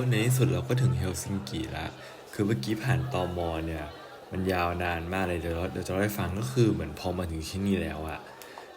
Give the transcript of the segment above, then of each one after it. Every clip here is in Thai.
คนในที่สุดเราก็ถึงเฮลซิงกิแล้วคือเมื่อกี้ผ่านตอมอเนี่ย มันยาวนานมากเลยเดี๋ยวเราเดี๋ยวจะเล่าให้ฟังก็คือเหมือนพอมาถึงที่นี่แล้วอะ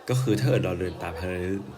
ก็คือถ้าเกิดเราเดินตาม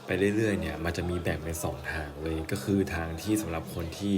ไปเรื่อยๆเนี่ย มันจะมีแบ่งเป็นสองทางเลย ก็คือทางที่สำหรับคนที่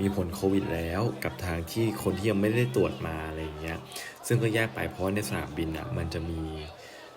มีผลโควิดแล้วกับทางที่คนที่ยังไม่ได้ตรวจมาอะไรอย่างเงี้ย ซึ่งก็แยกไปเพราะในสนามบินอะมันจะมี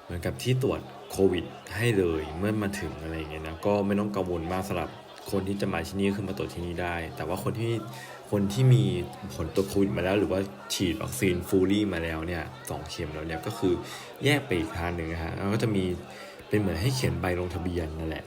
เหมือนกับที่ตรวจโควิดให้เลยเมื่อมาถึงอะไรอย่างเงี้ยนะก็ไม่ต้องกังวลมากสำหรับ คนที่จะมาที่นี่คือมาตรวจที่นี่ได้ แต่ว่าคนที่คนที่มีผลตรวจโควิดมาแล้ว หรือว่าฉีดวัคซีนฟูลี่มาแล้วเนี่ยสองเข็มแล้วเนี่ยก็คือแยกไปอีกทางหนึ่งนะฮะแล้วก็จะมีเป็นเหมือนให้เขียนใบลงทะเบียนนั่นแหละ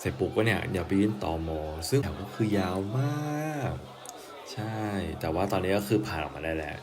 เสร็จปุ๊บก็เนี่ยเดี๋ยวไปยื่นต่อมอ ซึ่งแถวก็คือยาวมาก ใช่ แต่ว่าตอนนี้ก็คือผ่านออกมาได้แล้ว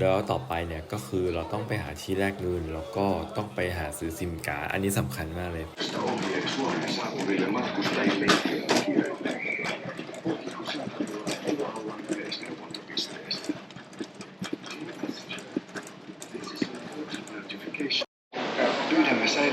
แล้วต่อไปเนี่ยก็คือเราต้องไปหาที่แลกเงินแล้วก็ต้องไปหาซื้อซิมการ์ดอันนี้สำคัญมากเลย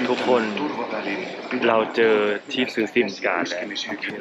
ทุกคนเราเจอที่ซื้อซิมการ์ดแล้ว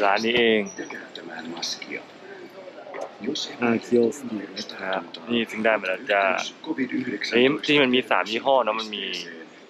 ร้านนี้เอง ja käyttämään maskia. Jos อ่าเคียวสกีนะครับนี่ซึ่งได้มาแล้วจ้า COVID-19 อันนี้จริงๆมันมีสามยี่ห้อเนาะมันมี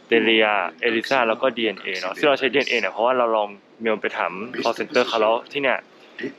เตเลียเอลิซาแล้วก็ DNA เนาะซึ่งเราใช้ DNA เนี่ยเพราะว่าเราลองเมลไปถาม call center เขาแล้วที่เนี่ย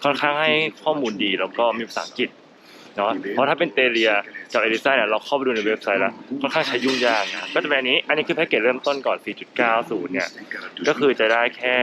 ค่อนข้างให้ข้อมูลดีแล้วก็มีภาษาอังกฤษเนาะเพราะถ้าเป็นเตเลียกับเอลิซาเนี่ยเราเข้าไปดูในเว็บไซต์แล้วค่อนข้างใช้ยุ่งยากนะก็จะเป็นอันนี้ อันนี้คือแพ็กเกจเริ่มต้นก่อน 4.90 เนี่ย ก็คือจะได้แค่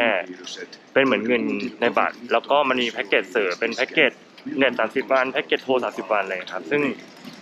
เป็นเหมือนเงินในบัตร แล้วก็มันมีแพ็กเกจเสริมเป็นแพ็กเกจ เน็ต30วันแพ็กเกจโทร30วันเลยครับ ซึ่ง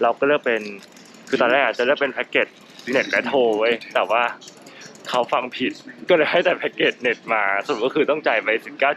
เราก็เลือกเป็นคือตอนแรกอาจจะเลือกเป็นแพ็กเกจเน็ตและโทรไว้แต่ว่าเขาฟังผิดก็เลยให้แต่แพ็กเกจเน็ตมาสรุปก็คือต้องจ่ายไป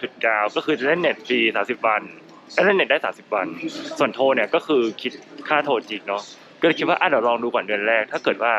19.9ก็คือจะได้เน็ตฟรี30วันได้เน็ตได้30วัน ส่วนโทรเนี่ยก็คือคิดค่าโทรจริงเนาะก็เลยคิดว่าอะเดี๋ยวลองดูก่อนเดือนแรก ถ้าเกิดว่า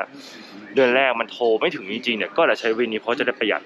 เดือนแรกมันโทรไม่ถึงจริงๆเนี่ยก็จะใช้วินนี้เพราะจะได้ประหยัด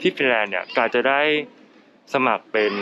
ที่ฟินแลนด์เนี่ยการจะได้สมัครเป็น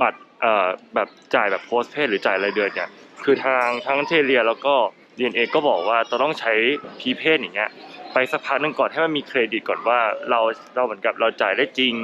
บัตร เอ่อแบบจ่ายแบบโพสเพดหรือจ่ายรายเดือนเนี่ยคือทางทั้งเทเลียแล้วก็ DNA ก็บอกว่าจะต้องใช้พีเพดอย่างเงี้ยไปสักพักหนึงก่อนให้มันมีเครดิตก่อนว่าเราเราเหมือนกับเราจ่ายได้จริง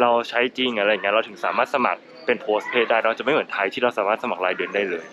เราใช้จริงอะไรเงี้ยเราถึงสามารถสมัครเป็นโพสเพดได้เราจะไม่เหมือนไทยที่เราสามารถสมัครรายเดือนได้เลย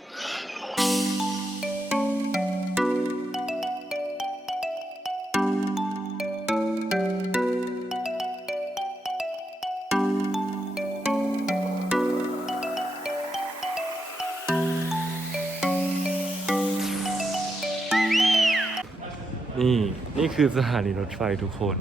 คือสถานีรถไฟทุกคน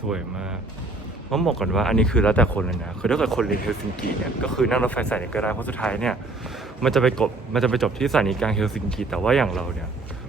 สวยมากต้องบอกก่อนว่าอันนี้คือแล้วแต่คนเลยนะคือถ้าเกิดคนเรียนเฮลซิงกิเนี่ยก็คือนั่งรถไฟสายนี้ก็ได้เพราะสุดท้ายเนี่ยมันจะไปกบมันจะไปจบที่สถานีกลางเฮลซิงกิแต่ว่าอย่างเราเนี่ย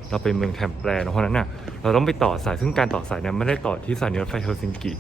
เราไปเมืองแทมแปลเนะเพราะนั้นน่ะเราต้องไปต่อสายซึ่งการต่อสายเนี่ยไม่ได้ต่อที่สถานีรถไฟเฮลซิงกิ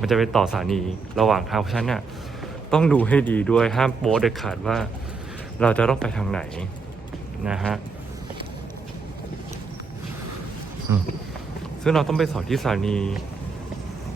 มันจะไปต่อสถานีระหว่างทางเพราะฉะนั้นเนี่ยต้องดูให้ดีด้วยห้ามโป๊เด็ดขาดว่า เราจะต้องไปทางไหนนะฮะ ซึ่งเราต้องไปสอนที่สถานี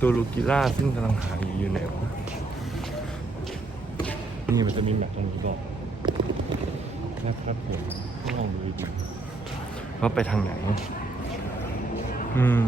ตูลูกิล่าซึ่งกำลังหาอยู่ไหนวะนี่มันจะมีแมปตรงนี้บอกนะครับผมต้องลองดูดีว่าไปทางไหน อืม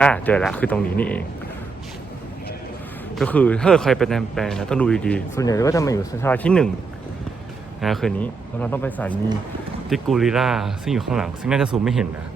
อะเจอละคือตรงนี้นี่เอง ก็คือถ้าเกิดใครไปแนมแปลนะต้องดูดีๆ ส่วนใหญ่ก็จะมาอยู่สถานีที่หนึ่งนะคืนนี้แล้วเราต้องไปสถานีติกูริล่าซึ่งอยู่ข้างหลัง ซึ่งน่าจะซูมไม่เห็นนะ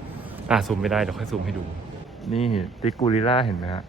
อะซูมไม่ได้เดี๋ยวค่อยซูมให้ดู นี่ติกูริล่าเห็นไหมฮะ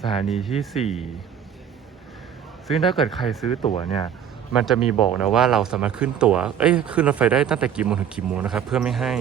สถานีที่สี่ซึ่งถ้าเกิดใครซื้อตั๋วเนี่ย มันจะมีบอกนะว่าเราสามารถขึ้นตั๋วเอ้ยขึ้นรถไฟได้ตั้งแต่กี่โมงถึงกี่โมงนะครับ เพื่อไม่ให้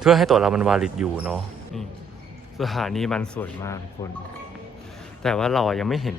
เพื่อให้ตั๋วเรามันวาลิดอยู่เนาะนี่สถานีมันสวยมากคน แต่ว่าเรายังไม่เห็น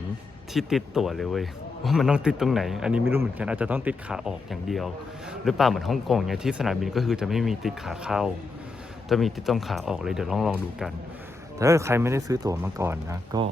ที่ติดตั๋วเลยเว้ยว่ามันต้องติดตรงไหน อันนี้ไม่รู้เหมือนกันอาจจะต้องติดขาออกอย่างเดียว หรือเปล่าเหมือนฮ่องกงเนี่ยที่สนามบินก็คือจะไม่มีติดขาเข้า จะมีติดตรงขาออกเลยเดี๋ยวลองลองดูกัน แต่ถ้าใครไม่ได้ซื้อตั๋วมาก่อนนะ ก็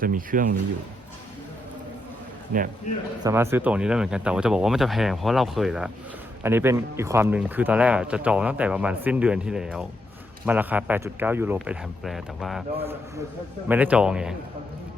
จะมีเครื่องนี้อยู่ เนี่ยสามารถซื้อตั๋วนี้ได้เหมือนกันแต่ว่าจะบอกว่ามันจะแพงเพราะเราเคยแล้วอันนี้เป็นอีกความหนึ่งคือตอนแรกจะจองตั้งแต่ประมาณสิ้นเดือนที่แล้ว มันราคา 8.9 ยูโรไปทำแปล แต่ว่าไม่ได้จองไง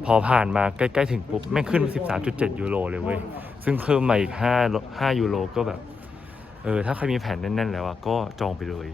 พอผ่านมาใกล้ๆถึงปุ๊บแม่งขึ้นมา13.7 ยูโรเลยเว้ย ซึ่งเพิ่มมาอีก 5 5 ยูโรก็แบบ เออ ถ้าใครมีแผนแน่นๆแล้วอะก็จองไปเลย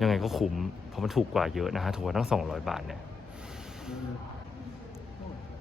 ยังไงก็คุ้ม เพราะมันถูกกว่าเยอะนะฮะถูกกว่าตั้ง200บาทเนี่ย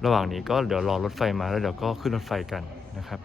ระหว่างนี้ก็เดี๋ยวรอรถไฟมาแล้วเดี๋ยวก็ขึ้นรถไฟกันนะครับ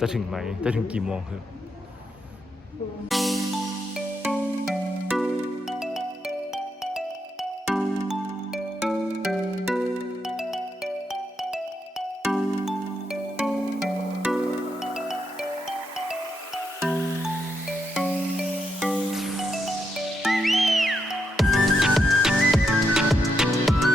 จะถึงไหม จะถึงกี่โมงคือ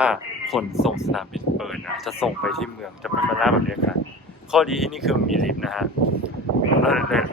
ว่าขนส่งสนามบินเปิดนะจะส่งไปที่เมืองจะไม่มาล่าแบบนี้ค่ะข้อดีที่นี่คือมีลิฟต์นะฮะ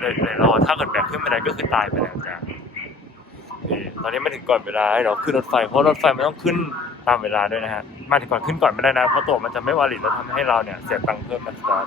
เลยรอถ้าเกิดแบกขึ้นไม่ได้ก็คือตายไปแล้วจ้ะตอนนี้มาถึงก่อนเวลาให้เราขึ้นรถไฟเพราะรถไฟมันต้องขึ้นตามเวลาด้วยนะฮะมาถึงก่อนขึ้นก่อนไม่ได้นะเพราะตัวมันจะไม่วาลิดแล้วทำให้เราเนี่ยเสียตังค์เพิ่มนะครับ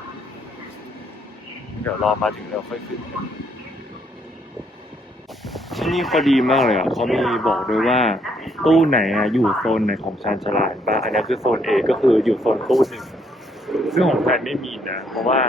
เดี๋ยวรอมาถึงแล้วค่อยขึ้น ที่นี่เขาดีมากเลยอะเขามีบอกด้วยว่า ตู้ไหนอะอยู่โซนไหนของชานชาลาเห็นป่ะอันนี้คือโซน A ก็คืออยู่โซนตู้หนึ่งซึ่งของแฟนไม่มีนะ เพราะว่า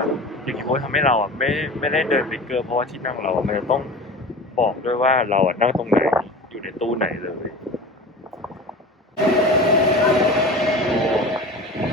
อย่างที่เขาทำให้เราอะไม่ไม่ได้เดินไปเกอร์เพราะว่าที่นั่งเราอะมันจะต้องบอกด้วยว่าเราอะนั่งตรงไหนอยู่ในตู้ไหนเลย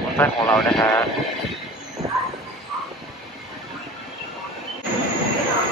รถไฟของเรานะฮะ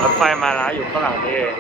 รถไฟมาแล้วอยู่ข้างหลังนี่เอง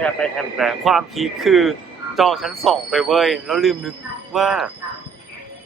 แอบไปแฮมแต่ความพีคคือจองชั้นสองไปเว้ย แล้วลืมนึกว่า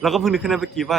เราก็เพิ่งนึกขึ้นได้เมื่อกี้ว่า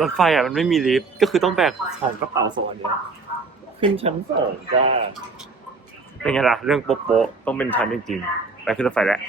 รถไฟอะมันไม่มีลิฟต์ก็คือต้องแบกของกระเป๋าสองอันเนี้ยขึ้นชั้นสองจ้าเป็นไงล่ะ เรื่องโป๊ะๆต้องเป็นชั้นจริงๆไปขึ้นรถไฟแล้ว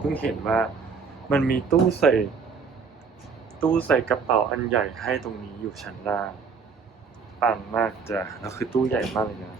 เพิ่งเห็นว่า มันมีตู้ใส่ ตู้ใส่กระเป๋าอันใหญ่ให้ตรงนี้อยู่ชั้นล่างปังมากจ้ะแล้วคือตู้ใหญ่มากเลยนะ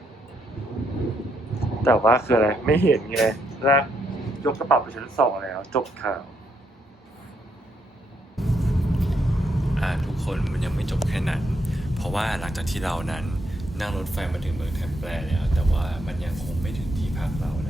แต่ว่าคืออะไรไม่เห็นไงแรกยกกระเป๋าไปชั้นสองแล้ว จบข่าวอ่าทุกคนมันยังไม่จบแค่นั้น เพราะว่าหลังจากที่เรานั้นนั่งรถไฟมาถึงเมืองแทมแปลแล้ว แต่ว่ามันยังคงไม่ถึงที่พักเรานะ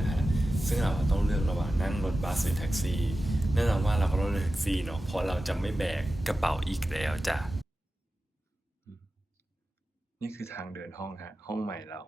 ซึ่งเราต้องเลือกระหว่างนั่งรถบัสหรือแท็กซี่แน่นอนว่าเราก็ต้องเลือกแท็กซี่เนาะเพราะเราจะไม่แบกกระเป๋าอีกแล้วจ้ะนี่คือทางเดินห้องฮะห้องใหม่เรา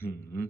หืม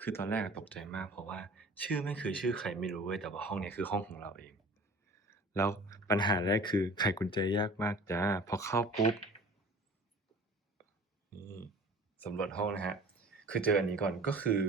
คือตอนแรกตกใจมาก เพราะว่า ชื่อไม่คือชื่อใครไม่รู้เว้ยแต่ว่าห้องนี้คือห้องของเราเอง แล้วปัญหาแรกคือไขกุญแจยากมากจ้าพอเข้าปุ๊บนี่สำรวจห้องนะฮะ คือเจออันนี้ก่อนก็คือ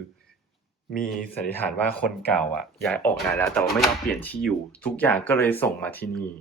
มีสันนิษฐานว่าคนเก่าอะ ย้ายออกนานแล้ว แต่ว่าไม่ยอมเปลี่ยนที่อยู่ ทุกอย่างก็เลยส่งมาที่นี่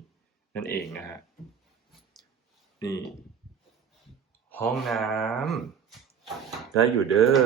นั่นเองนะฮะนี่ ห้องน้ำได้อยู่เด้อ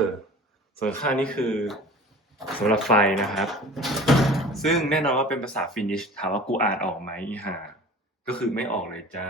ส่วนข้างนี่คือสำหรับไฟนะครับ ซึ่งแน่นอนว่าเป็นภาษาฟินิชถามว่ากูอ่านออกไหมอีหาก็คือไม่ออกเลยจ้า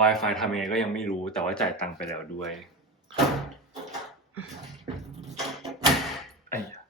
Wi-Fi ทำยังไงก็ยังไม่รู้แต่ว่าจ่ายตังค์ไปแล้วด้วย ไอ้ยะ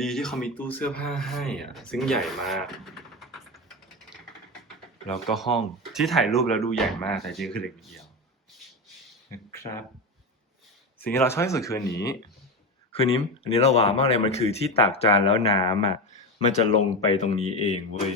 ดีที่เขามีตู้เสื้อผ้าให้อะ ซึ่งใหญ่มาก แล้วก็ห้องที่ถ่ายรูปแล้วดูใหญ่มากแต่จริงๆคือเล็กนิดเดียวนะครับ สิ่งที่เราชอบที่สุดคืออันนี้ คือนี้อันนี้เราว้าวมากเลยมันคือที่ตากจานแล้วน้ำอะ มันจะลงไปตรงนี้เองเว้ย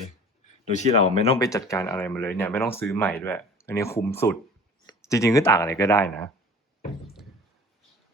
โดยที่เราไม่ต้องไปจัดการอะไรมาเลยเนี่ย ไม่ต้องซื้อใหม่ด้วย อันนี้คุ้มสุด จริงๆก็ตากอะไรก็ได้นะ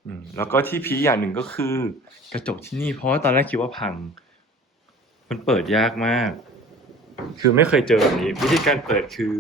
อืมแล้วก็ที่พีคอย่างหนึ่งก็คือ กระจกที่นี่เพราะว่าตอนแรกคิดว่าพัง มันเปิดยากมาก คือไม่เคยเจอแบบนี้ วิธีการเปิดคือ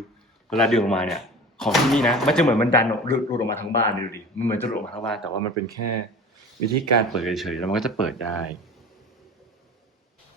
เวลาดึงออกมาเนี่ย ของที่นี่นะมันจะเหมือนมันดันออกหลุดหลุดออกมาทั้งบ้านดูดิมันเหมือนจะหลุดออกมาทั้งบ้านแต่ว่ามันเป็นแค่ วิธีการเปิดเฉยๆแล้วมันก็จะเปิดได้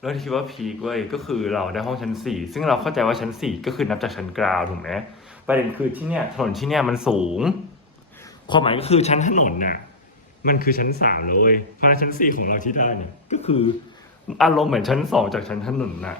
แล้วที่คิดว่าพีกเว้ยก็คือเราได้ห้องชั้นสี่ซึ่งเราเข้าใจว่าชั้นสี่ก็คือนับจากชั้นกราวถูกไหมประเด็นคือที่เนี่ยถนนที่เนี่ยมันสูงความหมายก็คือชั้นถนนน่ะ มันคือชั้นสามเลยเพราะชั้นสี่ของเราที่ได้เนี่ย ก็คืออารมณ์เหมือนชั้นสองจากชั้นถนนน่ะ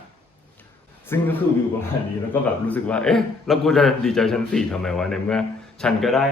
ซึ่งก็คือวิวประมาณนี้แล้วก็แบบรู้สึกว่า เอ๊ะ แล้วกูจะดีใจชั้นสี่ทำไมวะในเมื่อฉันก็ได้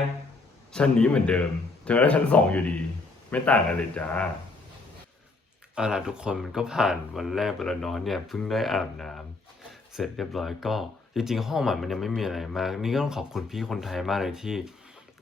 ชั้นนี้เหมือนเดิมเธอได้ชั้นสองอยู่ดี ไม่ต่างกันเลยจ้าเอาล่ะทุกคนมันก็ผ่านวันแรกไปแล้วเนอนเนี่ยเพิ่งได้อาบน้ำเสร็จเรียบร้อยก็จริงๆห้องมันมันยังไม่มีอะไรมาก นี่ก็ต้องขอบคุณพี่คนไทยมากเลยที่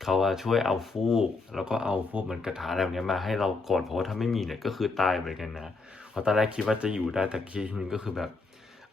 เขาอะช่วยเอาฟูก แล้วก็เอาพวกเหมันกระถาอะไรแบบนี้มาให้เราก่อนเพราะว่าถ้าไม่มีเนี่ยก็คือตายเหมือนกันนะเพราะตอนแรกคิดว่าจะอยู่ได้แต่คิดทีนึงก็คือแบบ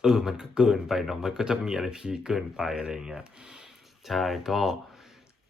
เออ มันก็เกินไปเนาะมันก็จะมีอะไรพีเกินไปอะไรอย่างเงี้ยใช่ก็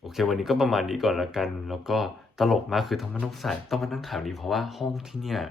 โอเค วันนี้ก็ประมาณนี้ก่อนละกัน แล้วก็ตลกมากคือต้องมาต้องใส่ต้องมานั่งถามนี้เพราะว่าห้องที่เนี่ย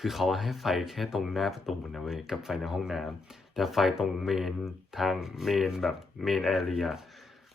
คือเขาให้ไฟแค่ตรงหน้าประตูนะเว้ยกับไฟในห้องน้ำแต่ไฟตรงเมนทางเมนแบบเมนแอเรีย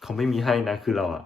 เขาไม่มีให้นะคือเราอะ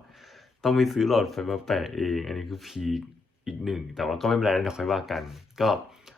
ต้องไปซื้อหลอดไฟมาแปะเอง อันนี้คือพีคอีกหนึ่ง แต่ว่าก็ไม่เป็นไรนะเดี๋ยวค่อยว่ากัน ก็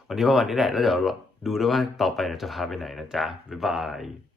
วันนี้ประมาณนี้แหละ แล้วเดี๋ยวดูด้วยว่าต่อไปเนี่ยจะพาไปไหนนะจ๊ะ บ๊ายบาย